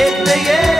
proiecte ei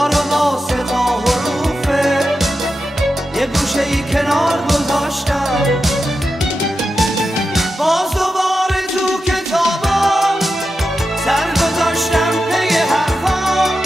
دار و ما ستا حروفه. یه گوشه ای کنار گذاشتم. باز دوباره تو کتابم سر گذاشتم پی حرفام.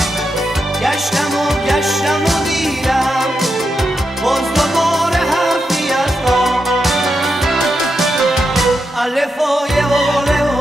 گشتم و گشتم و دیدم. باز دوباره حرفی از رام الفای واره و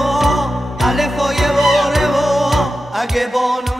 الفای واره و اگه با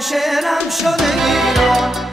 شعرم شده ایران.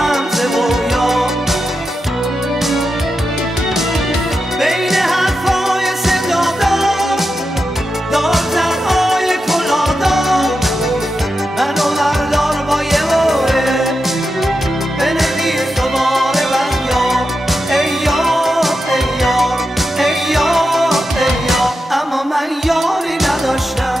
یاری نداشتم.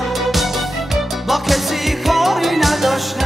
با کسی کاری نداشتم.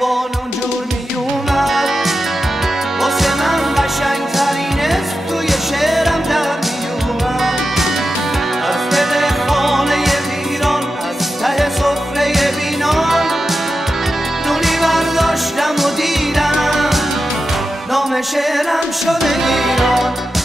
بانون جور می اومد واسه من قشنگ ترین اسم توی شعرم در میومد. از دل خانه ویران از ته سفره بینان. نونی برداشتم و دیدم نام شعرم شده ایران.